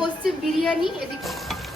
করছি বিরিয়ানি, এদিকে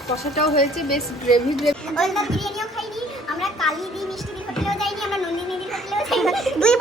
কষাটাও হয়েছে, বেশ গ্রেভি গ্রেভি। বিরিয়ানিও খাইনি, আমরা কালি দি মিষ্টি দি হোটেলেও যাইনি, আমরা নন্দিনী দি হোটেলেও যাইনি। দুই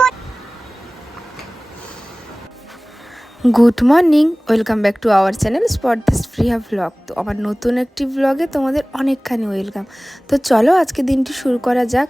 good morning welcome back to our channel spot this Priya vlog তো আমার নতুন একটি ব্লগে তোমাদের অনেকখানি ওয়েলকাম তো চলো আজকে দিনটি শুরু করা যাক।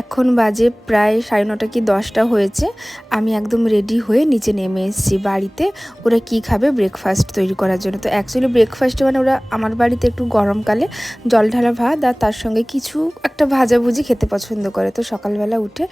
এখন বাজে প্রায় সাড়ে নটা কি দশটা হয়েছে। আমি একদম রেডি হয়ে নিচে নেমে এসেছি বাড়িতে। ওরা কি খাবে ব্রেকফাস্ট তৈরি করার জন্য। তো অ্যাকচুয়ালি ব্রেকফাস্টে মানে ওরা আমার বাড়িতে একটু গরমকালে জল ঢালা ভাত আর তার সঙ্গে কিছু একটা ভাজাভুজি খেতে পছন্দ করে। তো সকালবেলা উঠে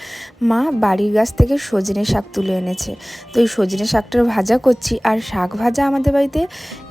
মা বাড়ির গাছ থেকে সজনে শাক তুলে এনেছে। তো এই সজনে শাকটার ভাজা করছি। আর শাক ভাজা আমাদের বাড়িতে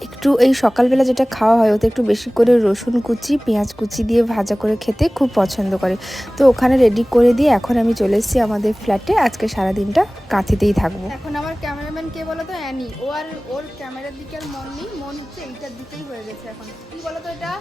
একটু এই সকালবেলা যেটা খাওয়া হয় ওতে একটু বেশি করে রসুন কুচি পেঁয়াজ কুচি দিয়ে ভাজা করে খেতে খুব পছন্দ করে। তো ওখানে রেডি করে দিয়ে এখন আমি চলে এসেছি আমাদের ফ্ল্যাটে আজকে সারাদিনটা কাঁথিতেই থাকব। এখন আমার ক্যামেরাম্যান কে বলো তো? অ্যানি। ও আর ওর ক্যামেরার দিকে আর মন নেই। মন হচ্ছে এইটার দিকেই হয়ে গেছে এখন। কি বলো তো এটা?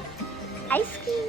আইসক্রিম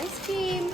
আইসক্রিম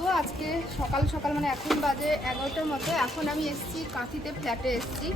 তো আজকে সকাল সকাল মানে এখন বাজে এগারোটার মতো এখন আমি এসেছি কাঁথিতে ফ্ল্যাটে এসেছি।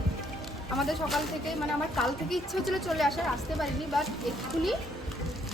আমাদের সকাল থেকে মানে আমার কাল থেকে ইচ্ছে হচ্ছিল চলে আসার আসতে পারিনি বাট এক্ষুনি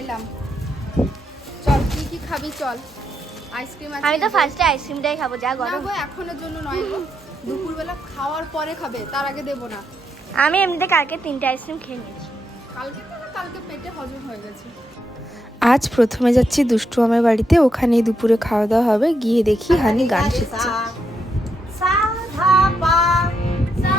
এলাম। চল কী কী খাবি চল। আইসক্রিম আমি তো ফার্স্টে আইসক্রিমটাই খাব যা গরম। গো এখনের জন্য নয় দুপুরবেলা খাওয়ার পরে খাবে তার আগে দেবো না। আমি এমনিতে কালকে তিনটে আইসক্রিম খেয়ে নিয়েছি। কালকে হয়ে গেছে আজ প্রথমে যাচ্ছি দুষ্টু আমার বাড়িতে ওখানেই দুপুরে খাওয়া দাওয়া হবে গিয়ে দেখি হানি গান শিখছে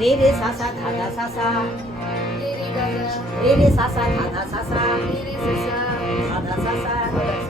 রে রে সা সা ধা ধা সা সা রে রে সা সা ধা ধা সা সা রে রে সা সা ধা ধা সা সা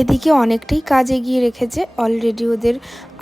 এদিকে অনেকটাই কাজ এগিয়ে রেখেছে। অলরেডি ওদের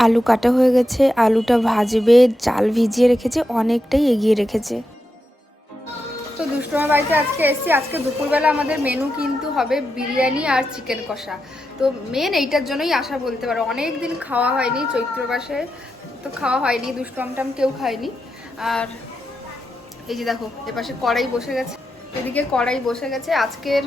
আলু কাটা হয়ে গেছে, আলুটা ভাজবে, চাল ভিজিয়ে রেখেছে, অনেকটাই এগিয়ে রেখেছে। তো দুষ্টমার বাড়িতে আজকে এসেছি। আজকে দুপুরবেলা আমাদের মেনু কিন্তু হবে বিরিয়ানি আর চিকেন কষা। তো মেন এইটার জন্যই আশা বলতে পারো অনেক দিন খাওয়া হয়নি চৈত্র মাসে তো খাওয়া হয়নি, দুষ্টমটাম কেউ খায়নি। আর এই যে দেখো, এপাশে কড়াই বসে গেছে। এদিকে কড়াই বসে গেছে। আজকের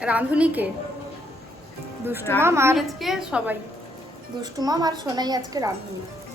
রাঁধুনিকে। দুষ্টুমাম আর আজকে সবাই। দুষ্টুমাম আর সোনাই আজকে রাঁধুনি।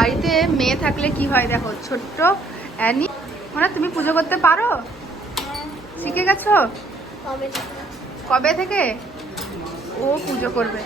বাড়িতে মেয়ে থাকলে কি হয়? দেখো ছোট্ট অ্যানি। মানে তুমি পুজো করতে পারো? শিখে গেছো? কবে থেকে? ও পুজো করবে।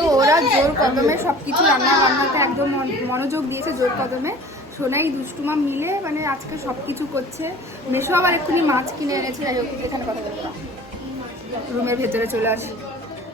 তো ওরা জোর কদমে সবকিছু রান্না বান্নাতে একদম মনোযোগ দিয়েছে জোর কদমে। সোনাই দুষ্টুমা মিলে মানে আজকে সবকিছু করছে। মেশো আবার এক্ষুনি মাছ কিনে এনেছে। যাই হোক এখানে কথা রুমের ভেতরে চলে আসি।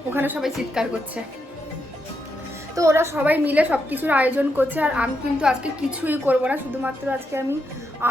ওখানে সবাই চিৎকার করছে। তো ওরা সবাই মিলে সব কিছুর আয়োজন করছে আর আমি কিন্তু আজকে কিছুই করব না, শুধুমাত্র আজকে আমি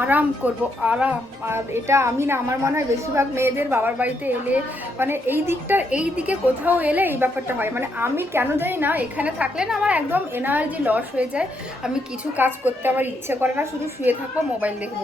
আরাম করব, আরাম। আর এটা আমি না, আমার মনে হয় বেশিরভাগ মেয়েদের বাবার বাড়িতে এলে মানে এই দিকটা এই দিকে কোথাও এলে এই ব্যাপারটা হয়। মানে আমি কেন জানি না, এখানে থাকলে না আমার একদম এনার্জি লস হয়ে যায়। আমি কিছু কাজ করতে আমার ইচ্ছে করে না, শুধু শুয়ে থাকব মোবাইল দেখব।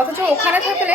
অথচ ওখানে থাকলে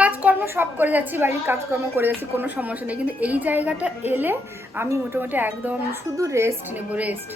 কাজকর্ম সব করে যাচ্ছি বাড়ির কাজকর্ম করে যাচ্ছি কোনো সমস্যা নেই। কিন্তু এই জায়গাটা এলে আমি মোটামুটি একদম শুধু রেস্ট নেব রেস্ট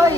ওই।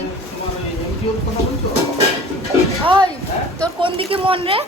ওই। তোর কোন দিকে মন রে?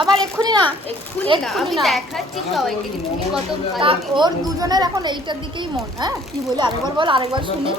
আবার এক্ষুনি না। এক্ষুনি না আমি দেখাচ্ছি সবাইকে তুমি কত ওর দুজনের এখন এইটার দিকেই মন হ্যাঁ? কি বলি আরেকবার বল আরেকবার শুনি।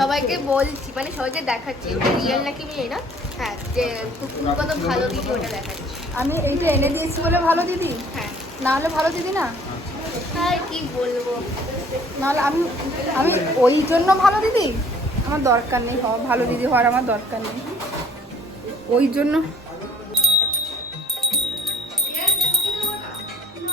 সবাইকে বলছি মানে সবাইকে দেখাচ্ছি রিয়েল নাকি জানি না? হ্যাঁ যে তুমি কত ভালো দিদি ওটা দেখাচ্ছি। আমি এইটা এনে দিয়েছি বলে ভালো দিদি? হ্যাঁ। না হলে ভালো দিদি না? হ্যাঁ কি বলব? নাহলে আমি আমি ওই জন্য ভালো দিদি? আমার দরকার নেই হওয়া ভালো দিদি হওয়ার আমার দরকার নেই। ওই জন্য।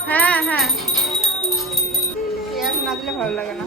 হ্যাঁ হ্যাঁ। না দিলে ভালো লাগে না।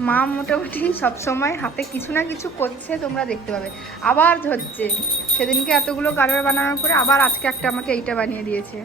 মা মোটামুটি সবসময় হাতে কিছু না কিছু করছে, তোমরা দেখতে পাবে। আবার ধরছে। সেদিনকে এতগুলো কালার বানানোর পরে আবার আজকে একটা আমাকে এইটা বানিয়ে দিয়েছে।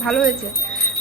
ভালো হয়েছে।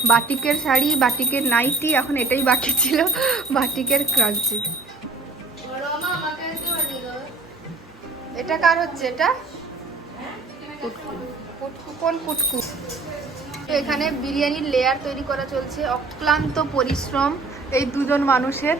বাটিকের শাড়ি, বাটিকের নাইটি, এখন এটাই বাকি ছিল। বাটিকের ক্রাঞ্চি। এটা কার হচ্ছে এটা? পুটকু কোন পুটকু তো এখানে বিরিয়ানির লেয়ার তৈরি করা চলছে। অক্লান্ত পরিশ্রম এই দুজন মানুষের।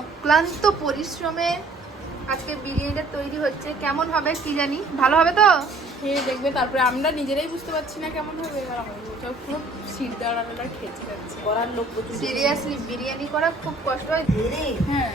অক্লান্ত পরিশ্রমে আজকে বিরিয়ানিটা তৈরি হচ্ছে। কেমন হবে কি জানি? ভালো হবে তো? খেয়ে দেখবে তারপরে আমরা নিজেরাই বুঝতে পারছি না কেমন হবে। এবার পুরো সিট দাঁড়ানোটা খেয়েছে যাচ্ছে। করার লোক সিরিয়াসলি বিরিয়ানি করা খুব কষ্ট হয়। হ্যাঁ।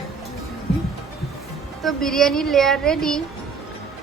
তো বিরিয়ানির লেয়ার রেডি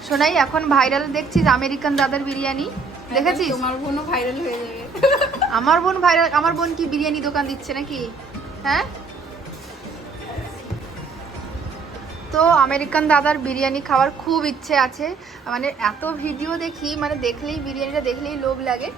শোনাই এখন ভাইরাল দেখছিস আমেরিকান দাদার বিরিয়ানি? দেখেছিস? আমার বোনও ভাইরাল হয়ে যাবে। আমার বোন ভাইরাল আমার বোন কি বিরিয়ানি দোকান দিচ্ছে নাকি? হ্যাঁ? তো আমেরিকান দাদার বিরিয়ানি খাওয়ার খুব ইচ্ছে আছে। মানে এত ভিডিও দেখি মানে দেখলেই বিরিয়ানিটা দেখলেই লোভ লাগে।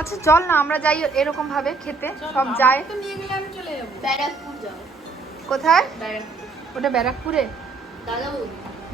আচ্ছা চল না আমরা যাই এরকম ভাবে খেতে সব যায়। কোথায়? ওটা ব্যারাকপুরে? দাদা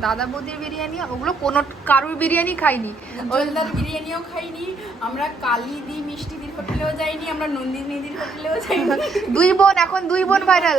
দাদা বৌদির বিরিয়ানি ওগুলো কোনো কারুর বিরিয়ানি খাইনি। জলদার বিরিয়ানিও খাইনি আমরা কালিদি মিষ্টিদির হোটেলেও যাইনি আমরা নন্দিনীদির হোটেলেও যাইনি। দুই বোন এখন দুই বোন ভাইরাল।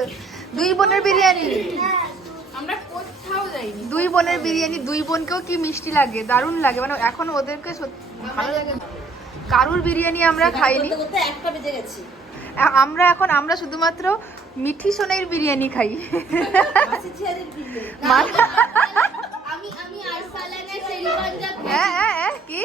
দুই বোনের বিরিয়ানি। আমরা কোথাও যাইনি। দুই বোনের বিরিয়ানি দুই বোনকেও কি মিষ্টি লাগে দারুণ লাগে। মানে এখন ওদেরকে ভালো লাগে কারুর বিরিয়ানি আমরা খাইনি। একটা বেজে গেছে। আমরা এখন আমরা শুধুমাত্র মিঠি সোনের বিরিয়ানি খাই। কি?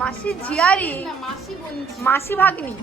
মাসি। ঝিয়ারি মাসি ভাগ্নি।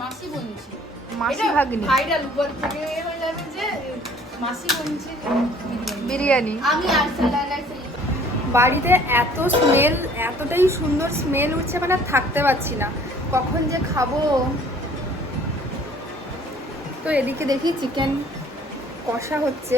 মাসি বলছি মাসি ভাগ্নি। ভাইরাল উপর থেকে হয়ে যাবে যে মাসি বলছি বিরিয়ানি। বিরিয়ানি। আমি আরসালানা বাড়িতে এত স্মেল এতটাই সুন্দর স্মেল উঠছে মানে থাকতে পারছি না। কখন যে খাব? তো এদিকে দেখি চিকেন কষা হচ্ছে।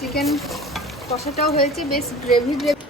চিকেন কষাটাও হয়েছে বেশ গ্রেভি গ্রেভি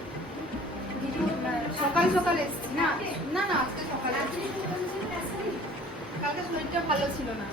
সকাল সকাল এসছি না? না না আজকে সকালে। কালকে শরীরটা ভালো ছিল না।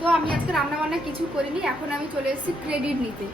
তো আমি আজকে রান্না বান্না কিছু করিনি এখন আমি চলে এসেছি ক্রেডিট নিতে।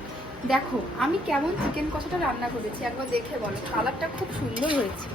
দেখো আমি কেমন চিকেন কষাটা রান্না করেছি একবার দেখে বলো। কালারটা খুব সুন্দর হয়েছে।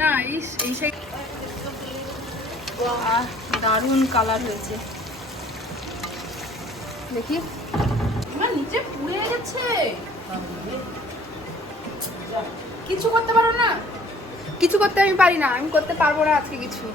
না এই এই সাইড আহ, দারুণ কালার হয়েছে। দেখি। আমার নিচে পুড়ে গেছে। কিছু করতে পারো না? কিছু করতে আমি পারি না। আমি করতে পারব না আজকে কিছু।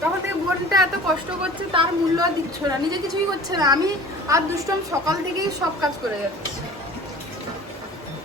তখন থেকে বোনটা এত কষ্ট করছে তার মূল্য আর দিচ্ছ না। নিজে কিছুই করছে না। আমি আর দুষ্টম সকাল থেকেই সব কাজ করে যাচ্ছি।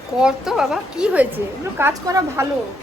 কর তো বাবা কি হয়েছে? এগুলো কাজ করা ভালো।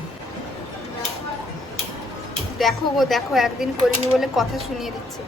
দেখো গো দেখো একদিন করিনি বলে কথা শুনিয়ে দিচ্ছে।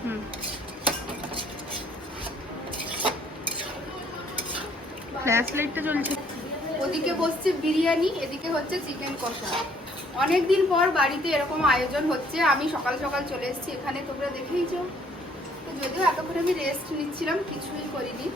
হুম। ফ্ল্যাশ লাইটটা চলছে ওদিকে বসছে বিরিয়ানি এদিকে হচ্ছে চিকেন কষা। অনেক দিন পর বাড়িতে এরকম আয়োজন হচ্ছে আমি সকাল সকাল চলে এসেছি এখানে তোমরা দেখেইছো। তো যদিও এতক্ষণ আমি রেস্ট নিচ্ছিলাম কিছুই করিনি।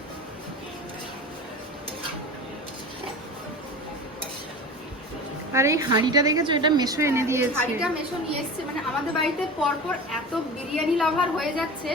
আর এই হাঁড়িটা দেখেছ? এটা মেশো এনে দিয়েছে। হাঁড়িটা মেশো নিয়ে এসছে মানে আমাদের বাড়িতে পরপর এত বিরিয়ানি লাভার হয়ে যাচ্ছে।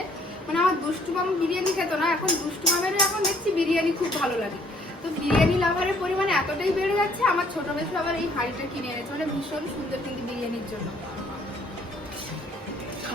মানে আমার দুষ্টু মাম বিরিয়ানি খেত না এখন দুষ্টু মামেরও এখন দেখছি বিরিয়ানি খুব ভালো লাগে। তো বিরিয়ানি লাভারের পরিমাণ এতটাই বেড়ে যাচ্ছে আমার ছোট মেশো আবার এই হাঁড়িটা কিনে এনেছে মানে ভীষণ সুন্দর কিন্তু বিরিয়ানির জন্য।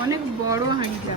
অনেক বড় হাঁড়িটা।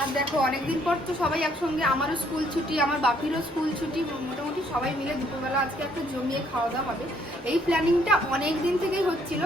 আর দেখো অনেকদিন পর তো সবাই একসঙ্গে আমারও স্কুল ছুটি আমার বাপিরও স্কুল ছুটি মোটামুটি সবাই মিলে দুপুরবেলা আজকে একটা জমিয়ে খাওয়া দাওয়া হবে। এই প্ল্যানিংটা অনেক দিন থেকেই হচ্ছিল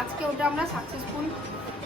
আজকে ওটা আমরা সাকসেসফুল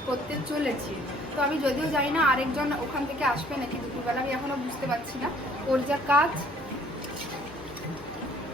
করতে চলেছি। তো আমি যদিও জানি না আরেকজন ওখান থেকে আসবে নাকি দুপুরবেলা আমি এখনও বুঝতে পারছি না। ওর যা কাজ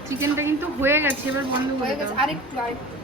চিকেনটা কিন্তু হয়ে গেছে এবার বন্ধ করে হয়ে গেছে আরেকটু আরেকটু।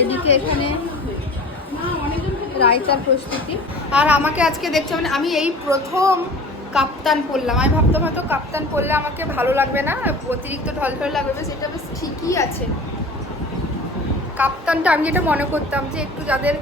এদিকে এখানে রায়তার প্রস্তুতি। আর আমাকে আজকে দেখছে মানে আমি এই প্রথম কাপ্তান পরলাম। আমি ভাবতাম হয়তো কাপ্তান পরলে আমাকে ভালো লাগবে না অতিরিক্ত ঢলঢল লাগবে সেটা বেশ ঠিকই আছে। কাপ্তানটা আমি যেটা মনে করতাম যে একটু যাদের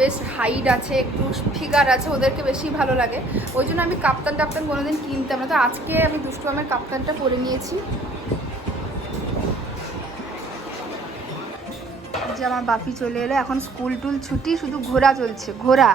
বেশ হাইট আছে একটু ফিগার আছে ওদেরকে বেশি ভালো লাগে। ওই জন্য আমি কাপ্তান টাপ্তান কোনোদিন কিনতাম না। তো আজকে আমি দুষ্টু আমের কাপ্তানটা পরে নিয়েছি। যে আমার বাপি চলে এলো। এখন স্কুল টুল ছুটি শুধু ঘোরা চলছে। ঘোরা।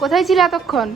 কোথায় ছিল এতক্ষণ?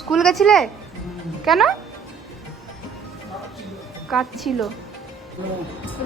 স্কুল গেছিলে? কেন? কাজ ছিল?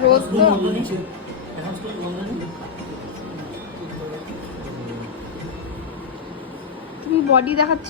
রোদ তো। তুমি বডি দেখাচ্ছ?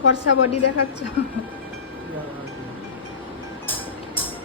ফর্সা বডি দেখাচ্ছ?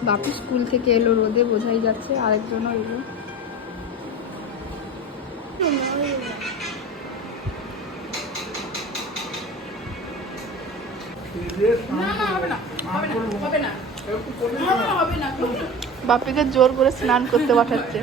বাপি স্কুল থেকে এলো রোদে বোঝাই যাচ্ছে আরেকজনও এলো। না না হবে না হবে না হবে না হবে না। বাপিকে জোর করে স্নান করতে পাঠাচ্ছে।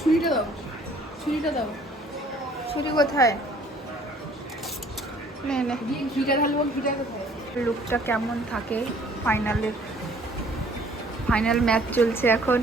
ছুরিটা দাও ছুরিটা দাও। ছুরি কোথায়? নে নে। ঘিটা ঢালবো ঘিটা কোথায়? লুকটা কেমন থাকে ফাইনালের। ফাইনাল ম্যাচ চলছে এখন।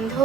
গন্ধ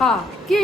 হ্যাঁ কি?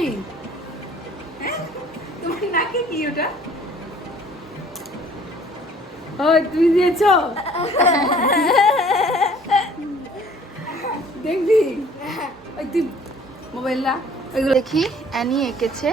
তোমার নাকে কি ওটা? ও তুমি দিয়েছ? দেখবি? ওই তুই মোবাইল না দেখি অ্যানি এঁকেছে।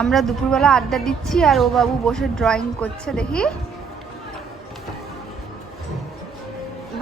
আমরা দুপুরবেলা আড্ডা দিচ্ছি আর ও বাবু বসে ড্রয়িং করছে দেখি।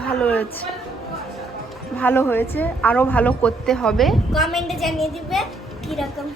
ভালো হয়েছে। ভালো হয়েছে আরও ভালো করতে হবে। কমেন্টে জানিয়ে দিবে কীরকম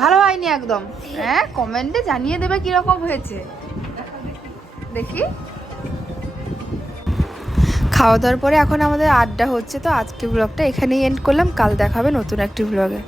ভালো হয়নি একদম। হ্যাঁ কমেন্টে জানিয়ে দেবে কীরকম হয়েছে। দেখি। খাওয়া দাওয়ার পরে এখন আমাদের আড্ডা হচ্ছে তো আজকে ব্লগটা এখানেই এন্ড করলাম। কাল দেখাবে নতুন একটি ব্লগে